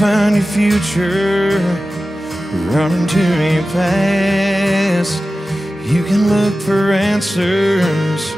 find your future running to your past. You can look for answers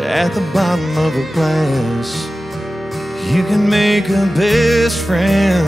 at the bottom of a glass. You can make a best friend,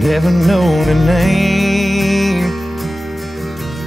never know the name.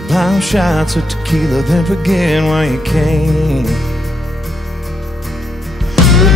Buy shots of tequila, then forget why you came.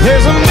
There's a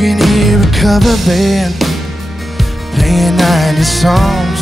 can hear a cover band playing 90 songs.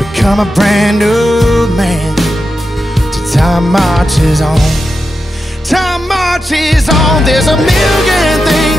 Become a brand new man. till time marches on. Time marches on. There's a million things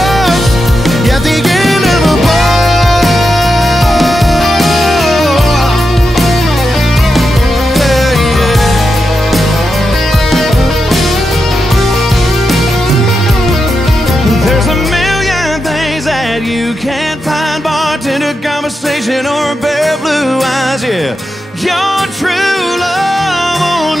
you can't find bartender conversation or a pair of blue eyes. Yeah, your true love on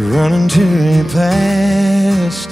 running to the past.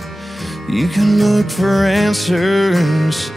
You can look for answers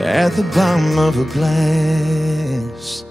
at the bottom of a glass.